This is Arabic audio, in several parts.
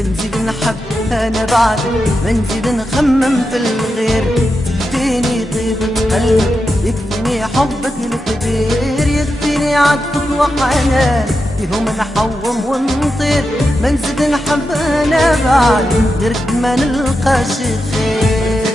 ما نزيد نحب أنا بعد ما نزيد نخمم في الغير تكفيني طيبة قلبك يكفيني حبك الكبير. يكفيني عطفك وحنان فيهم نحوم ونطير. ما نزيد نحب أنا بعد غير ما نلقاش خير.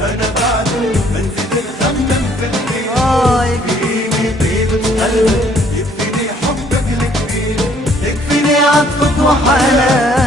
أنا بعد ما نزيد نخمم في الليل آه يكفيني يكفيني طيبة قلبك يكفيني حبك الكبير. يكفيني عطفك وحنان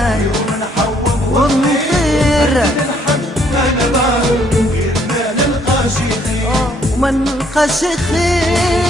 وما نلقاش خير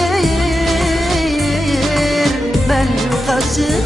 ما نلقاش خير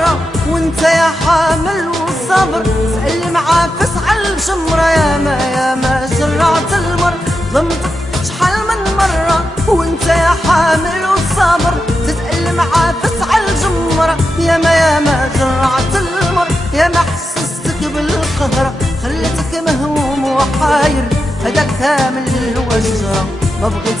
وانت يا حامل والصبر. سأل معاك تسعى الجمرة يا ما يا ما شرعت المر. ضمتك شحال من مرة وانت يا حامل والصبر. تسأل معاك تسعى الجمرة يا ما يا ما شرعت المر. يا ما حسستك بالقهرة. خليتك مهموم وحاير. هداك كامل الوجرة ما بغيت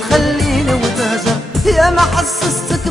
تخليني وتهجر. يا ما حسستك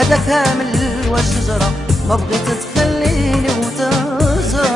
هذا كامل والشجرة ما بغيت تخليني وتهجر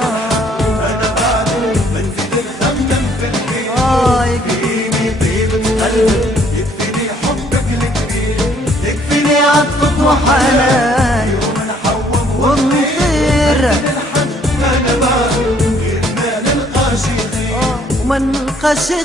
أنا بعد ما نزيد نخمم في الليل آه يكفيني طيبة قلبك يكفيني حبك الكبير يكفيني عطفك وحنان يوم نحوم ونطير أنا بعد غير ما نلقاش خير وما نلقاش خير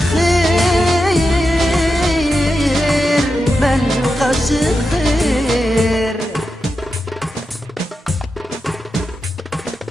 ما نلقاش خير.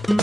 يا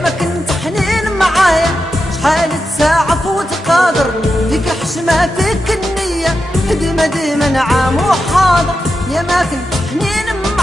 ما كنت حنين معايا شحال ساعة فوت قادر؟ فيك حشمة فيك النية ديما ديما نعم وحاضر. يا ما كنت حنين معايا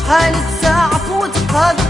شحال ساعة فوت قادر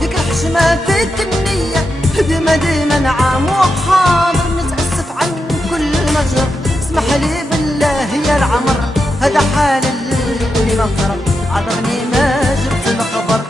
فيك الحشمة فيك النية ديما ديما نعم وحاضر نتأسف عن كل ما جرى اسمح لي بالله يا العمر هذا حال اللي قرب عذرني ما جبت الخبر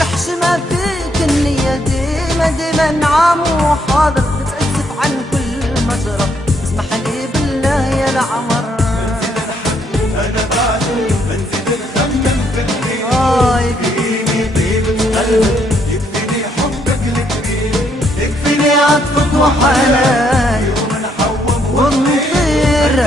الحشمة فيك النية ديما ديما نعم وحاضر. يكفيني حبك الكبير يكفيني عطفك وحنان يوم نحوم ونطير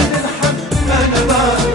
أنا بعد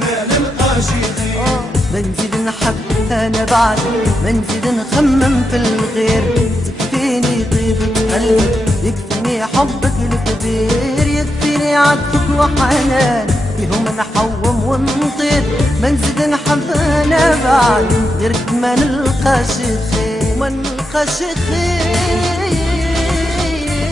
ما نلقاش خير ما نزيد نحب أنا بعد ما نزيد نخمم في الغير. تكفيني طيبة قلبك يكفيني حبك الكبير. يكفيني عطفك وحنان فيهم نحوم ونطير. ما نزيد نحب أنا بعد غيرك ما نلقاش خير. ما نلقاش خير.